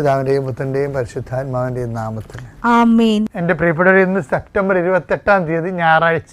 പിതാവിന്റെയും പുത്രന്റെയും പരിശുദ്ധാത്മാവിന്റെയും നാമത്തിൽ. ആമേൻ. എന്റെ പ്രിയപ്പെട്ടവർ ഇന്ന് സെപ്റ്റംബർ ഇരുപത്തെട്ടാം തീയതി ഞായറാഴ്ച.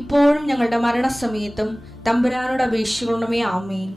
ഇപ്പോഴും ഞങ്ങളുടെ മരണസമയത്തും തമ്പുരാനോട് അപേക്ഷിക്കണമേ ആമേൻ.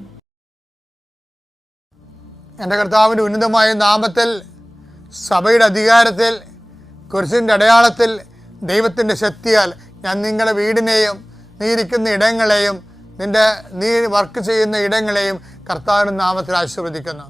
എന്റെ കർത്താവിന്റെ ഉന്നതമായ നാമത്തിൽ സഭയുടെ അധികാരത്തിൽ കുരിശിന്റെ അടയാളത്തിൽ ദൈവത്തിന്റെ ശക്തിയാൽ ഞാൻ നിങ്ങളുടെ വീടിനെയും നീ ഇരിക്കുന്ന ഇടങ്ങളെയും നിന്റെ നീ വർക്ക് ചെയ്യുന്ന ഇടങ്ങളെയും കർത്താവിന്റെ നാമത്തിൽ ആശീർവദിക്കുന്നു.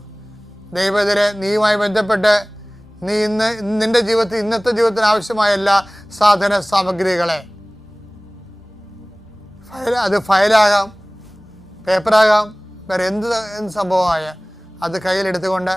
ദൈവത്തിലെ നീയുമായി ബന്ധപ്പെട്ട് നീ ഇന്ന് നിന്റെ ജീവിതത്തിൽ ഇന്നത്തെ ജീവിതത്തിന് ആവശ്യമായ എല്ലാ സാധന സാമഗ്രികളെ. ഫയൽ അത് ഫയലാകാം. പേപ്പറാകാം. വേറെ എന്ത് എന്ത് സംഭവമായ അത് കയ്യിലെടുത്തുകൊണ്ട്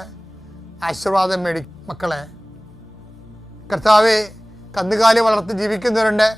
ആശീർവാദം മേടി മക്കളെ. കർത്താവെ കന്നുകാലി വളർത്തി ജീവിക്കുന്നവരുണ്ട്.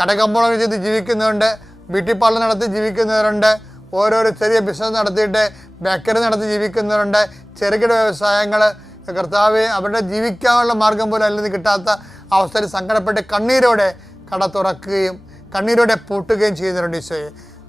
കടകമ്പോളം ചെയ്ത് ജീവിക്കുന്നവരുണ്ട്. ബ്യൂട്ടി പാർലർ നടത്തി ജീവിക്കുന്നവരുണ്ട്. ഓരോരോ ചെറിയ ബിസിനസ് നടത്തിയിട്ട് ബേക്കറി നടത്തി ജീവിക്കുന്നവരുണ്ട്. ചെറുകിട വ്യവസായങ്ങൾ. കർത്താവ് അവരുടെ ജീവിക്കാനുള്ള മാർഗം പോലും അല്ലെന്ന് കിട്ടാത്ത അവസ്ഥയിൽ സങ്കടപ്പെട്ട് കണ്ണീരോടെ കട തുറക്കുകയും കണ്ണീരോടെ പൂട്ടുകയും ചെയ്യുന്നവരുണ്ട് ഈശോയെ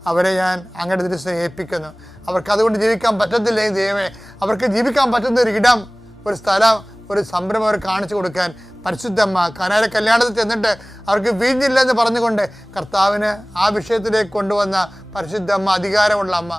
അവരെ ഞാൻ അങ്ങയുടെ ദിവസം ഏൽപ്പിക്കുന്നു. അവർക്ക് അതുകൊണ്ട് ജീവിക്കാൻ പറ്റത്തില്ലെങ്കിൽ ദൈവമേ. അവർക്ക് ജീവിക്കാൻ പറ്റുന്ന ഒരു ഇടം ഒരു സ്ഥലം ഒരു സംരംഭം അവർ കാണിച്ചു കൊടുക്കാൻ പരിശുദ്ധമ്മ കനാലെ കല്യാണത്തിൽ ചെന്നിട്ട് അവർക്ക് വീഞ്ഞില്ല എന്ന് പറഞ്ഞുകൊണ്ട് കർത്താവിന് ആ വിഷയത്തിലേക്ക് കൊണ്ടുവന്ന പരിശുദ്ധമ്മ അധികാരമുള്ള അമ്മ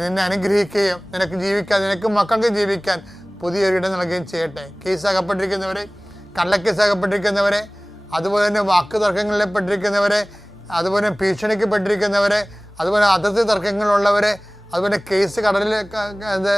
നിന്നെ അനുഗ്രഹിക്കുകയും നിനക്ക് ജീവിക്കാൻ നിനക്ക് മക്കൾക്ക് ജീവിക്കാൻ പുതിയൊരു ഇടം നൽകുകയും ചെയ്യട്ടെ. കേസ് അകപ്പെട്ടിരിക്കുന്നവരെ കള്ളക്കേസ് അകപ്പെട്ടിരിക്കുന്നവരെ അതുപോലെ തന്നെ വാക്ക് തർക്കങ്ങളിൽ പെട്ടിരിക്കുന്നവരെ അതുപോലെ ഭീഷണിക്ക് പെട്ടിരിക്കുന്നവരെ അതുപോലെ അതിർത്തി തർക്കങ്ങളുള്ളവരെ അതുപോലെ കേസ് കടലിൽ അത്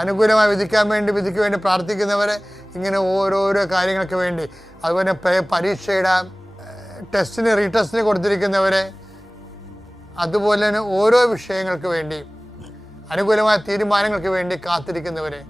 അനുകൂലമായി വിധിക്കാൻ വേണ്ടി വിധിക്ക് വേണ്ടി പ്രാർത്ഥിക്കുന്നവരെ ഇങ്ങനെ ഓരോരോ കാര്യങ്ങൾക്ക് വേണ്ടി. അതുപോലെ പരീക്ഷയുടെ ടെസ്റ്റിന് റീടെസ്റ്റിന് കൊടുത്തിരിക്കുന്നവരെ അതുപോലെ തന്നെ ഓരോ വിഷയങ്ങൾക്ക് വേണ്ടി അനുകൂലമായ തീരുമാനങ്ങൾക്ക് വേണ്ടി കാത്തിരിക്കുന്നവരെ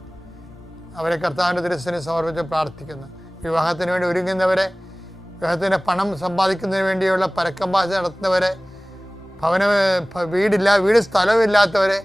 അവരെ കർത്താവിന്റെ തിരുസനെ സമർപ്പിച്ച് പ്രാർത്ഥിക്കുന്നു. വിവാഹത്തിന് വേണ്ടി ഒരുങ്ങുന്നവരെ വിവാഹത്തിന്റെ പണം സമ്പാദിക്കുന്നതിന് വേണ്ടിയുള്ള പരക്കം ഭാഷ നടത്തുന്നവരെ ഭവന വീടില്ല വീട് സ്ഥലമില്ലാത്തവരെ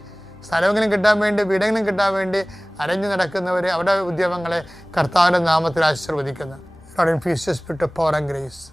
സ്ഥലമെങ്കിലും കിട്ടാൻ വേണ്ടി വീടെങ്കിലും കിട്ടാൻ വേണ്ടി അരഞ്ഞു നടക്കുന്നവർ അവരുടെ ഉദ്യമങ്ങളെ കർത്താവിന്റെ നാമത്തിൽ ആശീർവദിക്കുന്നു. ആൻഡ് ഗ്രേസ്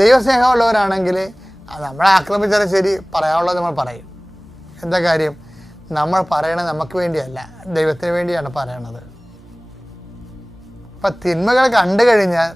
ദൈവസ്നേഹമുള്ളവരാണെങ്കിൽ നമ്മളെ ആക്രമിച്ചാലും ശരി പറയാനുള്ളത് നമ്മൾ പറയും. എന്താ കാര്യം? നമ്മൾ പറയണത് നമുക്ക് വേണ്ടിയല്ല ദൈവത്തിന് വേണ്ടിയാണ് പറയണത്. അപ്പം തിന്മകൾ കണ്ടു കഴിഞ്ഞാൽ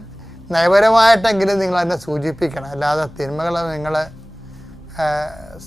നയപരമായിട്ടെങ്കിലും നിങ്ങൾ അതിനെ സൂചിപ്പിക്കണം. അല്ലാതെ തിന്മകൾ നിങ്ങൾ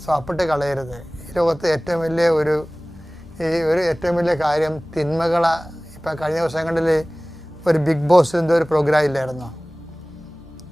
സ്വാപ്പിട്ട് കളയരുത്. ഈ ലോകത്ത് ഏറ്റവും വലിയ ഒരു ഈ ഒരു ഏറ്റവും വലിയ കാര്യം തിന്മകളെ ഇപ്പം കഴിഞ്ഞ ദിവസങ്ങളിൽ ഒരു ബിഗ് ബോസ് എന്തോ ഒരു പ്രോഗ്രാം ഇല്ലായിരുന്നോ.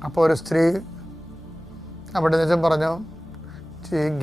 അപ്പോൾ ഒരു സ്ത്രീ അവിടെ നിന്നും പറഞ്ഞു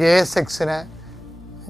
ഗേ സെക്സിനെ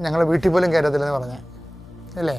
ഞങ്ങൾ വീട്ടിൽ പോലും കയറത്തില്ലെന്ന് പറഞ്ഞു. അല്ലേ?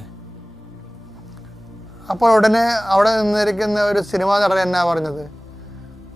അപ്പോൾ ഉടനെ അവിടെ നിന്നിരിക്കുന്ന ഒരു സിനിമ നടൻ എന്നാ പറഞ്ഞത്?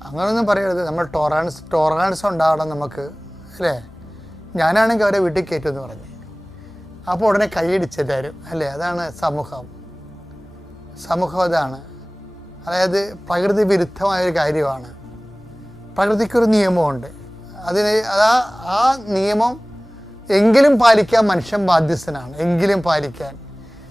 അങ്ങനൊന്നും പറയരുത്. നമ്മൾ ടോറൻസ് ടോറൻസ് ഉണ്ടാവണം നമുക്ക് അല്ലേ? ഞാനാണെങ്കിൽ അവരെ വീട്ടിൽ കയറ്റുമെന്ന് പറഞ്ഞു. അപ്പോൾ ഉടനെ കൈയടിച്ചെല്ലാവരും അല്ലേ? അതാണ് സമൂഹം. സമൂഹം അതാണ്. അതായത് പ്രകൃതി വിരുദ്ധമായൊരു കാര്യമാണ്. പ്രകൃതിക്കൊരു നിയമമുണ്ട്. അതിന് അതാ ആ നിയമം എങ്കിലും പാലിക്കാൻ മനുഷ്യൻ ബാധ്യസ്ഥനാണ്. എങ്കിലും പാലിക്കാൻ.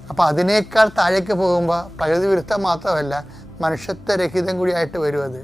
അപ്പോൾ അതിനേക്കാൾ താഴേക്ക് പോകുമ്പോൾ പ്രകൃതി വിരുദ്ധം മാത്രമല്ല മനുഷ്യത്വരഹിതം കൂടിയായിട്ട് വരും അത്.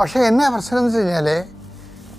പക്ഷേ എന്നെ പ്രശ്നം എന്ന് വെച്ച് കഴിഞ്ഞാൽ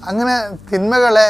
അങ്ങനെ തിന്മകളെ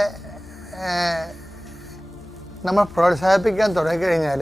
നമ്മൾ പ്രോത്സാഹിപ്പിക്കാൻ തുടങ്ങിക്കഴിഞ്ഞാൽ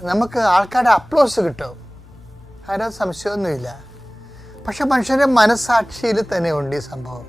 നമുക്ക് ആൾക്കാരുടെ അപ്ലോസ് കിട്ടും. അതിനകത്ത് സംശയമൊന്നുമില്ല. പക്ഷെ മനുഷ്യന്റെ മനസ്സാക്ഷിയിൽ തന്നെ ഉണ്ട് ഈ സംഭവം.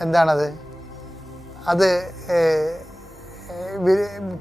എന്താണത്? അത്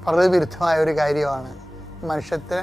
പ്രകൃതി വിരുദ്ധമായ ഒരു കാര്യമാണ്. മനുഷ്യത്തെ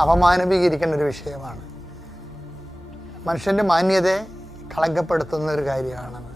അപമാനപീകരിക്കേണ്ട ഒരു വിഷയമാണ്. മനുഷ്യന്റെ മാന്യതയെ കളങ്കപ്പെടുത്തുന്ന ഒരു കാര്യമാണത്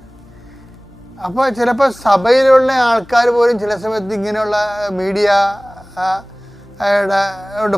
അപ്പോൾ ചിലപ്പോൾ സഭയിലുള്ള ആൾക്കാർ പോലും ചില സമയത്ത് ഇങ്ങനെയുള്ള മീഡിയ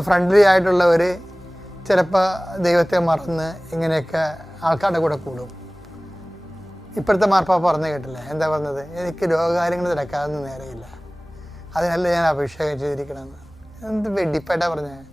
ഫ്രണ്ട്ലി ആയിട്ടുള്ളവർ ചിലപ്പോൾ ദൈവത്തെ മറന്ന് ഇങ്ങനെയൊക്കെ ആൾക്കാരുടെ കൂടെ കൂടും. ഇപ്പോഴത്തെ മാർപ്പാപ്പ പറഞ്ഞു കേട്ടില്ല? എന്താ പറഞ്ഞത്? എനിക്ക് രോഗകാര്യങ്ങൾ തിരക്കാതൊന്നും നേരെയില്ല. അതിനല്ല ഞാൻ അഭിഷേകം ചെയ്തിരിക്കണമെന്ന് എന്ത് വെടിപ്പേട്ടാ പറഞ്ഞത്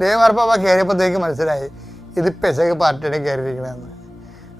ദേവമാർപ്പാപ്പ കയറിയപ്പോഴത്തേക്ക് മനസ്സിലായി ഇത് പെസക് പാർട്ടിയുടെ കയറിയിരിക്കണമെന്ന്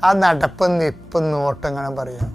ആ നടപ്പും നിപ്പും നോട്ടങ്ങളും പറയാം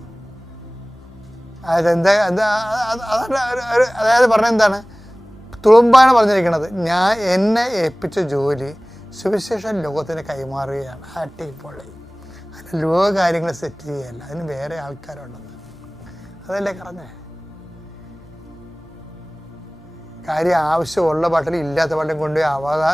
അതായത് എന്താ അതാ അതായത് പറഞ്ഞ എന്താണ്? തുളുമ്പാണ് പറഞ്ഞിരിക്കുന്നത് ഞാൻ എന്നെ ഏൽപ്പിച്ച ജോലി സുവിശേഷം ലോകത്തിന് കൈമാറുകയാണ്. ആ അടിപൊളി അതിന് ലോക കാര്യങ്ങൾ സെറ്റ് ചെയ്യുകയല്ല. അതിന് വേറെ ആൾക്കാരുണ്ടെന്ന്. അതല്ലേ പറഞ്ഞേ? കാര്യം ആവശ്യമുള്ള പാട്ടിൽ ഇല്ലാത്ത പാട്ടിൽ കൊണ്ടുപോയി അവതാ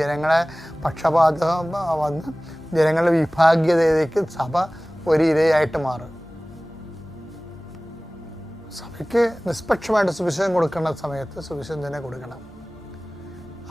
ജനങ്ങളെ പക്ഷപാതം വന്ന് ജനങ്ങളുടെ വിഭാഗ്യതയിലേക്ക് സഭ ഒരു ഇരയായിട്ട് മാറും. സഭയ്ക്ക് നിഷ്പക്ഷമായിട്ട് സുവിശേഷം കൊടുക്കേണ്ട സമയത്ത് സുവിശേഷം തന്നെ കൊടുക്കണം.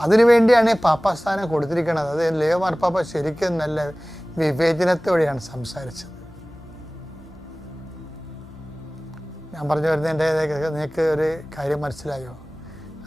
അതിനു വേണ്ടിയാണ് ഈ പാപ്പാസ്ഥാനം കൊടുത്തിരിക്കുന്നത്. അത് ലേയോ മാർപ്പാപ്പ ശരിക്കും നല്ല വിവേചനത്തോടെയാണ് സംസാരിച്ചത്. ഞാൻ പറഞ്ഞു വരുന്നതിന്റെ നിങ്ങൾക്ക് ഒരു കാര്യം മനസ്സിലായോ?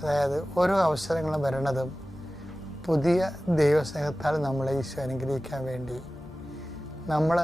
അതായത് ഓരോ അവസരങ്ങളും വരണതും പുതിയ ദൈവസ്നേഹത്താൽ നമ്മളെ ഈശോ അനുഗ്രഹിക്കാൻ വേണ്ടി. നമ്മൾ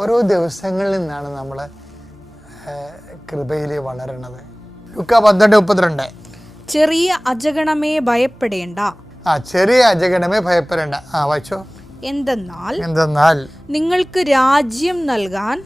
ഓരോ ദിവസങ്ങളിൽ നിന്നാണ് നമ്മൾ കൃപയിൽ വളരണത്. ലുക്ക പന്ത്രണ്ട് മുപ്പത്തിരണ്ട്. ചെറിയ അജഗണമേ ഭയപ്പെടേണ്ട. ആ ചെറിയ അജഗണമേ ഭയപ്പെടേണ്ട. ആ വായിച്ചോ. എന്തെന്നാൽ എന്തെന്നാൽ നിങ്ങൾക്ക് രാജ്യം നൽകാൻ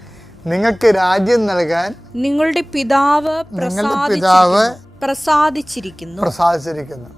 നിങ്ങൾക്ക് രാജ്യം നൽകാൻ നിങ്ങളുടെ പിതാവ് നിങ്ങളുടെ പിതാവ് പ്രസാദിച്ചിരിക്കുന്നു. പ്രസാദിച്ചിരിക്കുന്നു.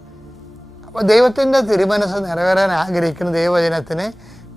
അപ്പൊ അപ്പോൾ ദൈവത്തിന്റെ തിരുമനസ് നിറവേറാൻ ആഗ്രഹിക്കുന്ന ദൈവവചനത്തിന്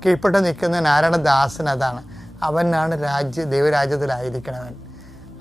കീഴ്പ്പെട്ട് നിൽക്കുന്ന നാരായണദാസൻ അതാണ്. അവനാണ് രാജ്യ ദൈവരാജ്യത്തിലായിരിക്കണവൻ.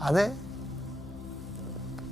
അത്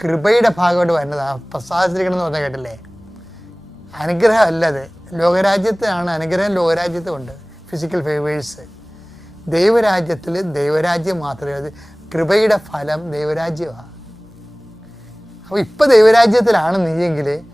കൃപയുടെ ഭാഗമായിട്ട് വരുന്നതാണ് പ്രസാദിച്ചിരിക്കണം എന്ന് പറഞ്ഞാൽ കേട്ടില്ലേ? അനുഗ്രഹമല്ല അത്. ലോകരാജ്യത്താണ് അനുഗ്രഹം ലോകരാജ്യത്തുമുണ്ട്. ഫിസിക്കൽ ഫേവേഴ്സ് ദൈവരാജ്യത്തിൽ ദൈവരാജ്യം മാത്രമേ കൃപയുടെ ഫലം ദൈവരാജ്യമാണ്. അപ്പോൾ ഇപ്പോൾ ദൈവരാജ്യത്തിലാണ് നീയെങ്കിൽ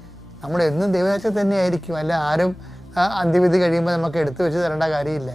നമ്മൾ എന്നും ദൈവരാജ്യത്തിൽ തന്നെ ആയിരിക്കും. അല്ല ആരും അന്ത്യവിധി കഴിയുമ്പോൾ നമുക്ക് എടുത്തു വെച്ച് തരേണ്ട കാര്യമില്ല.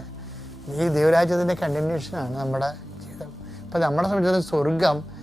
ഈ ദൈവരാജ്യത്തിന്റെ കണ്ടിന്യൂഷനാണ് നമ്മുടെ ജീവിതം. അപ്പോൾ നമ്മളെ സംബന്ധിച്ചിടത്തോളം സ്വർഗം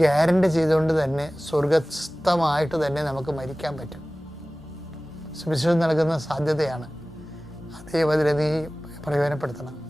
ഗ്യാരണ്ടി ചെയ്തുകൊണ്ട് തന്നെ സ്വർഗസ്ഥമായിട്ട് തന്നെ നമുക്ക് മരിക്കാൻ പറ്റും. സുവിശേഷം നൽകുന്ന സാധ്യതയാണ്. അതേപോലെ നീ പ്രയോജനപ്പെടുത്തണം